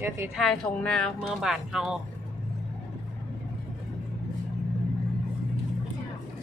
เดี๋ยวสิท้ายทงนาเมื่อบานเฮา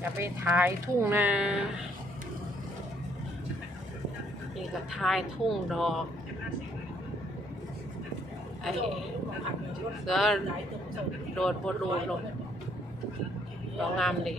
จะไปท้ายทุ่งนานี่ก็ท้ายทุ่งดอกไอเสือโดดบนรูลงดอกงามเลย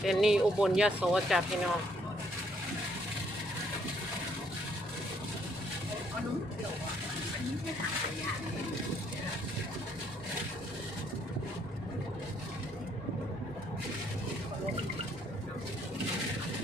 เป็นนี่อุบลยโสจ้ะพี่น้อง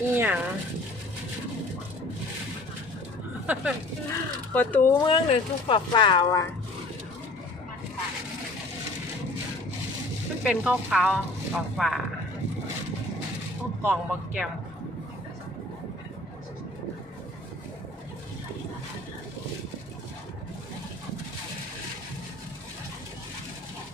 นี่หยังประตูเมืองเลยคือฝ่าฝ่าว่ะ มันเป็นข้าวขาวๆกล่องฝ่ากล่องบักแกม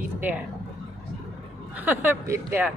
ปิดแดด ปิดแดด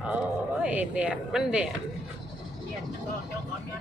โอ้ยแดดมันแดดเย็นก็เจ้าขอเนี่ย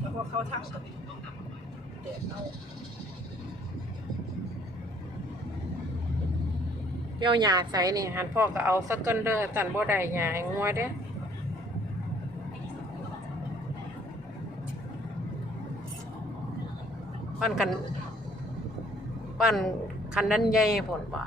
แล้วก็เข้าทางเด็ดเอา เย้าหยาใส่นี่หันพ่อก็เอาสักกันเด้อตันบ่ได้หยาให้งัวเด้อปั้นกันปั้นคันนั้นใหญ่ผลบ่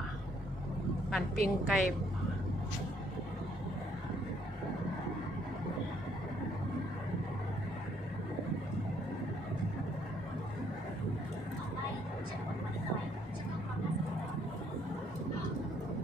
ปั้นปิ้งไก่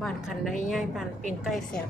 บ้านคันได้ง่ายปานเป็นใกล้แสบ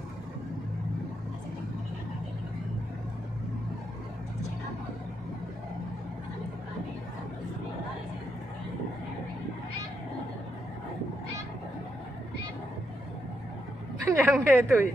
ยังเมตุย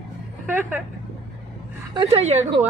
จะอย่างหัว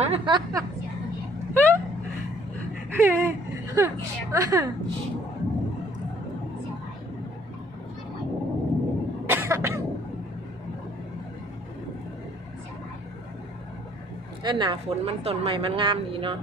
แล้วหนาฝนมันต้นใหม่มันงามดีเนาะ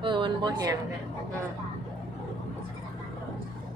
เออมันบ่แห้งเนี่ย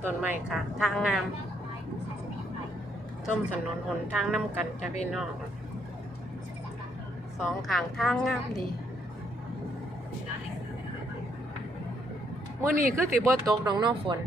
ต้นใหม่ค่ะ ทางงามส้มสนนหนทางน้ำกันจะพี่น้องสองขางทางงามดีมื้อนี้คือสิบ่ตกดอกเนอกฝน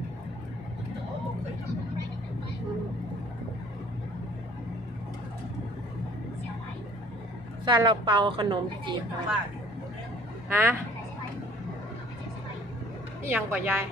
ซาลาเปาขนมจีบฮะนี่ยังกว่ายาย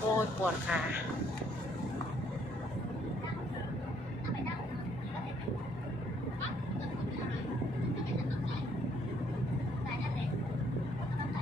โอ้ยปวดขา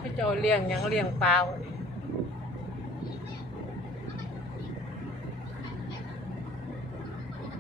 พี่เจ้าเลี้ยงยังเลี้ยงเปล่าวะนี่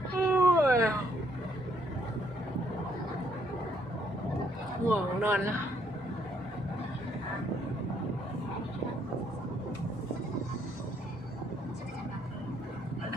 โอ้ย ห่วงนอนแล้ว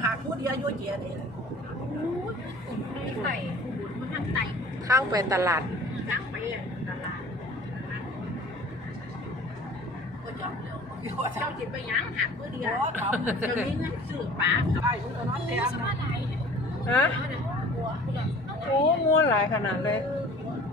หาผู้เดียวยั่วเยียนี่ไต่มันทางไต่ข้างไปตลาดล้างไปตลาดก็ยอมเร็วเจ้าจิไปยังหักผู้เดียวเจ้ามีเงินซื้อปลาไอ้คุณน้องเตี้ยสมาไหนฮะโอ้ม้วนหลายขนาดเลยโ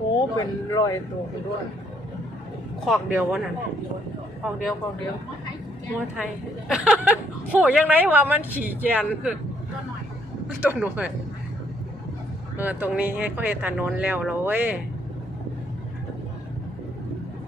อ้เป็นรอยตัวไปด้วยขอกเดียววะนั่นขอกเดียวขอกเดียวมัวไทย โหยังไงว่ามันขี่แจนก็หน่อยตัวหน่อยเออตรงนี้ให้เขาเอถนนแล้วเหรอเว้ย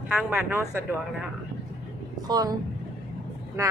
ทางบ้านเราสะดวกแล้วคลองน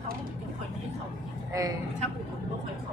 เขาจะคอยไม่เขาำเออถ้าบุญก็คอยเขา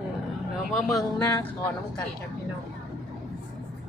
อืมแล้วมาเมืองหน้าขอน้ำกันจ้ะพี่น้องห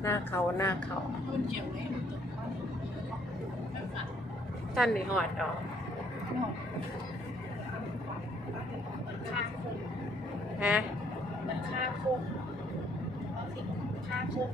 น้าเขาหน้าเขามันเจียวเลยมันตกมันท่านนี่หอดดอกค่าคงฮะมันค่าคงค่าคง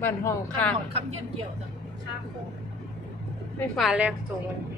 บ้านห้องค่าข้างหอดคำเย็นเกี่ยวจ้ะค่าคงไม่ฟ้าแลกสูงค